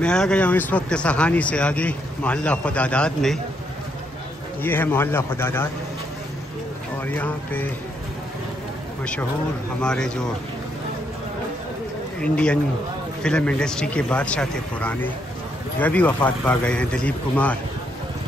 मैं आ गया हूँ इस वक्त सहानी से आगे मोहल्ला खुदादाद में। ये है मोहल्ला खुदादाद और यहाँ पे मशहूर हमारे जो इंडियन फ़िल्म इंडस्ट्री के बादशाह थे पुराने, जो अभी वफात पा गए हैं, दिलीप कुमार।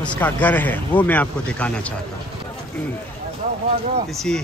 उसका घर है, वो मैं आपको दिखाना चाहता हूँ। इसी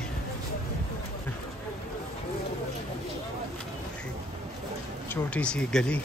छोटी सी गली।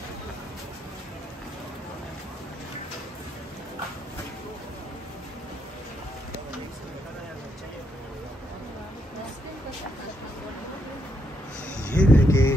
ये देखें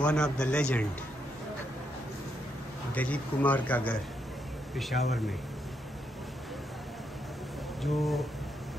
one of the legend Dilip Kumar का घर पेशावर में, जो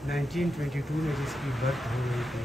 1922 में जिसकी बर्थ हो गई थी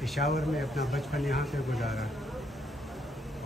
पेशावर में अपना बचपन यहाँ पे गुजारा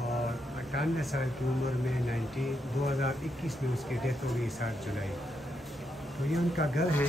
और अट्ठानवे साल की उम्र में 90 2021 में उसकी डेथ हो गई सात जुलाई। तो ये उनका घर है।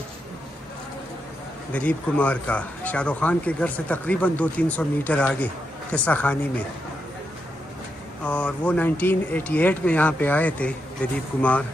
दिलीप कुमार का। शाहरुख खान के घर से तकरीबन दो तीन सौ मीटर आगे किस्सा खानी में। और वो 1988 में यहाँ पे आए थे दिलीप कुमार।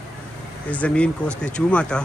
इस ज़मीन को उसने चूमा था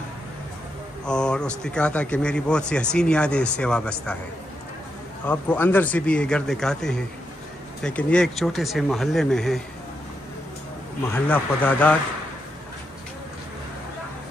और उसने कहा था कि मेरी बहुत सी हसीन यादें इससे वाबस्ता है। आपको अंदर से भी ये घर दिखाते हैं, लेकिन ये एक छोटे से मोहल्ले में है। मोहल्ला खुदादार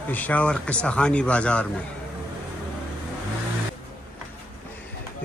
पेशावर किस्सा खानी बाज़ार में।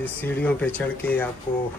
इस सीढ़ियों पे चढ़ के आपको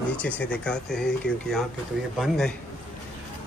नीचे से दिखाते हैं, क्योंकि यहाँ पे तो ये बंद है।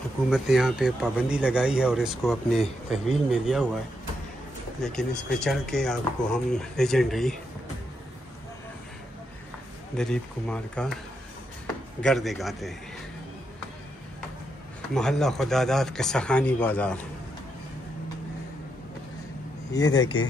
हुकूमत ने यहाँ पे पाबंदी लगाई है और इसको अपने तहवील में लिया हुआ है। लेकिन इस पे चढ़ के आपको हम लेजेंडरी दिलीप कुमार का घर दिखाते हैं। मोहल्ला खुदादात के सखानी बाज़ार। ये देखें,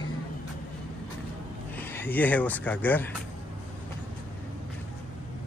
ये है उसका घर।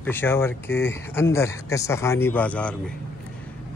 पेशावर के अंदर किस्सा खानी बाज़ार में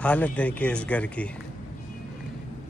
हालत देखें इस घर की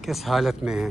किस हालत में है,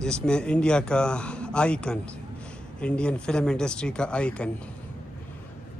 जिसमें इंडिया का आइकन, इंडियन फ़िल्म इंडस्ट्री का आइकन,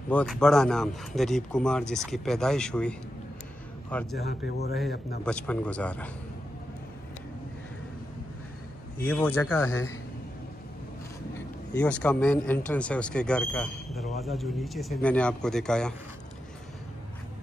बहुत बड़ा नाम दिलीप कुमार जिसकी पैदाइश हुई और जहाँ पे वो रहे अपना बचपन गुजारा। ये वो जगह है ये उसका मेन एंट्रेंस है उसके घर का। दरवाज़ा जो नीचे से मैंने आपको दिखाया।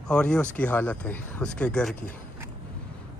और ये उसकी हालत है, उसके घर की।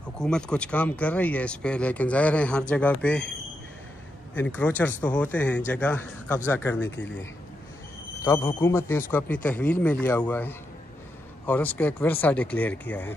हुकूमत कुछ काम कर रही है इस पर लेकिन ज़ाहिर है हर जगह पे इनक्रोचर्स तो होते हैं जगह कब्ज़ा करने के लिए। तो अब हुकूमत ने उसको अपनी तहवील में लिया हुआ है और उसको एक वर्सा डिक्लेयर किया है।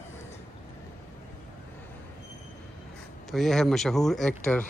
तो ये है मशहूर एक्टर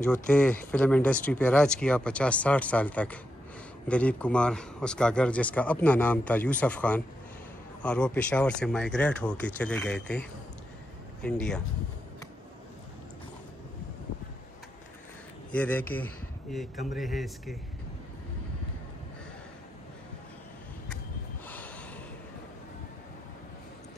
जो थे फ़िल्म इंडस्ट्री पे राज किया पचास साठ साल तक। दिलीप कुमार, उसका घर जिसका अपना नाम था यूसुफ खान, और वो पेशावर से माइग्रेट होके चले गए थे इंडिया ये देखे, ये कमरे हैं इसके।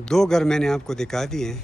दो घर मैंने आपको दिखा दिए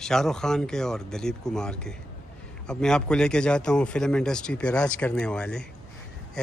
शाहरुख खान के और दिलीप कुमार के। अब मैं आपको लेके जाता हूँ फ़िल्म इंडस्ट्री पे राज करने वाले।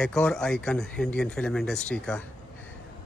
एक और आइकन इंडियन फ़िल्म इंडस्ट्री का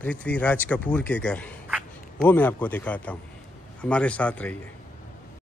पृथ्वी राज कपूर के घर। वो मैं आपको दिखाता हूँ। हमारे साथ रहिए।